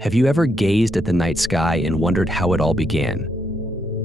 Have you ever gazed at the night sky and wondered how it all began?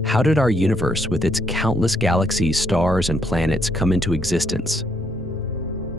How did our universe, with its countless galaxies, stars, and planets, come into existence?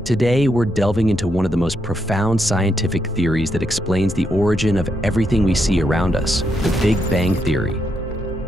Today, we're delving into one of the most profound scientific theories that explains the origin of everything we see around us the Big Bang Theory.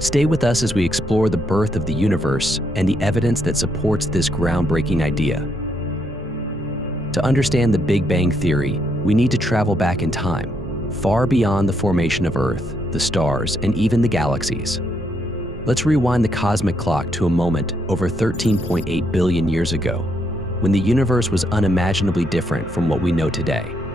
Stay with us as we explore the birth of the universe and the evidence that supports this groundbreaking idea. To understand the Big Bang Theory, we need to travel back in time far beyond the formation of Earth, the stars, and even the galaxies. Let's rewind the cosmic clock to a moment over 13.8 billion years ago, when the universe was unimaginably different from what we know today.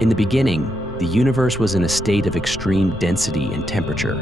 In the beginning, the universe was in a state of extreme density and temperature.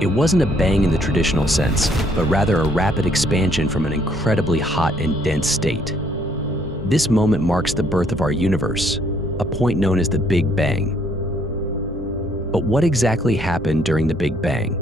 It wasn't a bang in the traditional sense, but rather a rapid expansion from an incredibly hot and dense state. This moment marks the birth of our universe, a point known as the Big Bang. But what exactly happened during the Big Bang?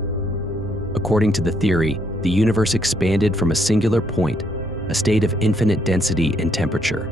According to the theory, the universe expanded from a singular point, a state of infinite density and temperature.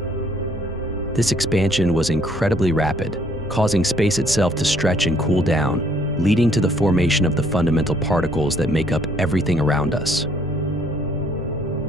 This expansion was incredibly rapid, causing space itself to stretch and cool down, leading to the formation of the fundamental particles that make up everything around us.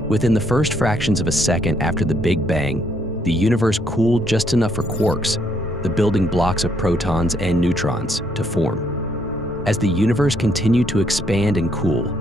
Within the first fractions of a second after the Big Bang, the universe cooled just enough for quarks, the building blocks of protons and neutrons, to form. As the universe continued to expand and cool,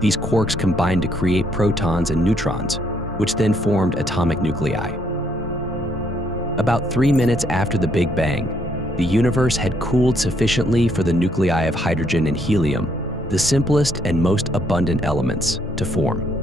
these quarks combined to create protons and neutrons, which then formed atomic nuclei. About three minutes after the Big Bang, the universe had cooled sufficiently for the nuclei of hydrogen and helium, the simplest and most abundant elements, to form.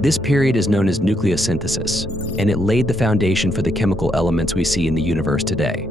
This period is known as nucleosynthesis, and it laid the foundation for the chemical elements we see in the universe today.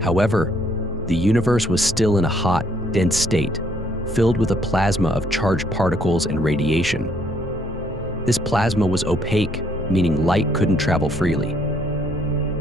However, the universe was still in a hot, dense state, filled with a plasma of charged particles and radiation. This plasma was opaque, meaning light couldn't travel freely.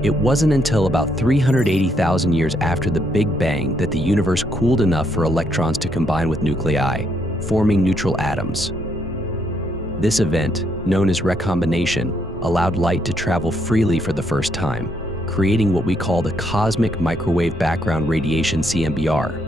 It wasn't until about 380,000 years after the Big Bang that the universe cooled enough for electrons to combine with nuclei, forming neutral atoms. This event, known as recombination, allowed light to travel freely for the first time, creating what we call the cosmic microwave background radiation CMBR.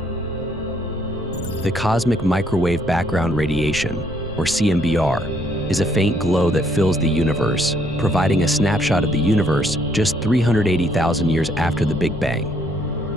The cosmic microwave background radiation, or CMBR, is a faint glow that fills the universe, providing a snapshot of the universe just 380,000 years after the Big Bang.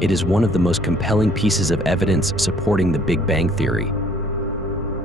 It is one of the most compelling pieces of evidence supporting the Big Bang Theory.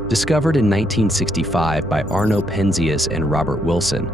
Discovered in 1965 by Arno Penzias and Robert Wilson,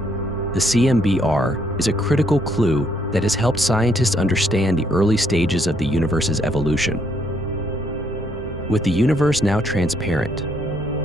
the CMBR is a critical clue that has helped scientists understand the early stages of the universe's evolution. With the universe now transparent,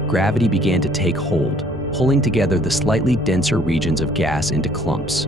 gravity began to take hold, pulling together the slightly denser regions of gas into clumps.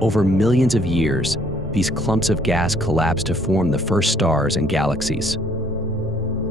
Over millions of years, these clumps of gas collapsed to form the first stars and galaxies.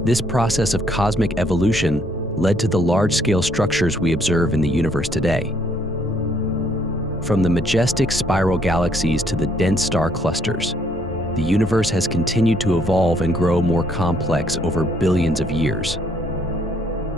This process of cosmic evolution led to the large-scale structures we observe in the universe today. From the majestic spiral galaxies to the dense star clusters, the universe has continued to evolve and grow more complex over billions of years.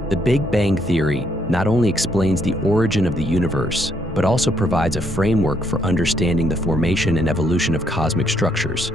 The Big Bang Theory not only explains the origin of the universe, but also provides a framework for understanding the formation and evolution of cosmic structures.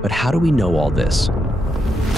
But how do we know all this?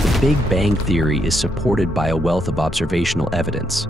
The Big Bang Theory is supported by a wealth of observational evidence.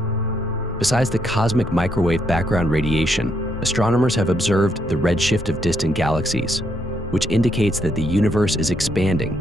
Besides the cosmic microwave background radiation, astronomers have observed the redshift of distant galaxies, which indicates that the universe is expanding.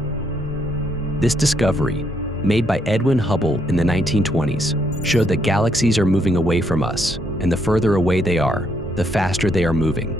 This discovery, made by Edwin Hubble in the 1920s, showed that galaxies are moving away from us, and the further away they are, the faster they are moving.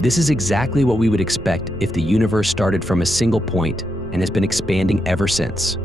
This is exactly what we would expect if the universe started from a single point and has been expanding ever since.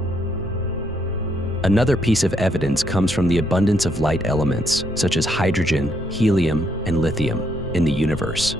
Another piece of evidence comes from the abundance of light elements, such as hydrogen, helium, and lithium, in the universe.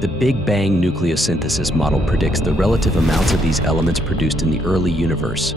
The Big Bang nucleosynthesis model predicts the relative amounts of these elements produced in the early universe,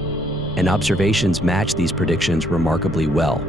and observations match these predictions remarkably well.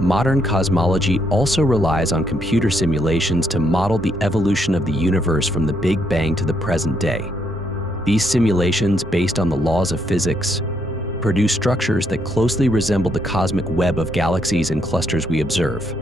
Modern cosmology also relies on computer simulations to model the evolution of the universe from the Big Bang to the present day. These simulations, based on the laws of physics, produce structures that closely resemble the cosmic web of galaxies and clusters we observe.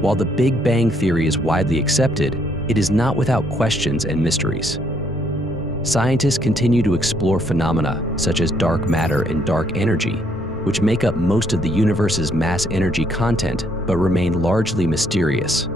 While the Big Bang theory is widely accepted, it is not without questions and mysteries. Scientists continue to explore phenomena such as dark matter and dark energy, which make up most of the universe's mass energy content but remain largely mysterious.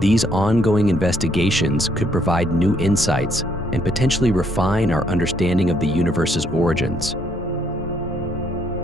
These ongoing investigations could provide new insights and potentially refine our understanding of the universe's origins.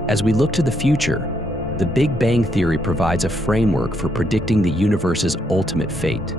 As we look to the future, the Big Bang Theory provides a framework for predicting the universe's ultimate fate.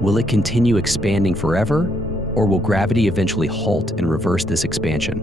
Will it continue expanding forever, or will gravity eventually halt and reverse this expansion?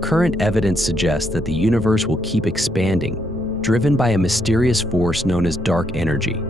Current evidence suggests that the universe will keep expanding, driven by a mysterious force known as dark energy.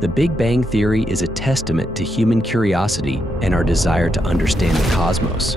The Big Bang Theory is a testament to human curiosity and our desire to understand the cosmos.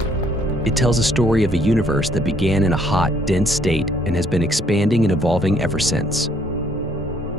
It tells a story of a universe that began in a hot, dense state and has been expanding and evolving ever since.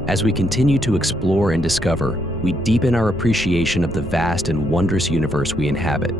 As we continue to explore and discover, we deepen our appreciation of the vast and wondrous universe we inhabit.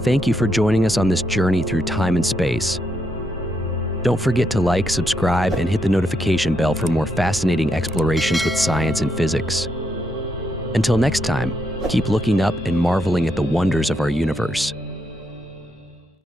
Thank you for joining us on this journey through time and space. Don't forget to like, subscribe, and hit the notification bell for more fascinating explorations with science and physics. Until next time, keep looking up and marveling at the wonders of our universe.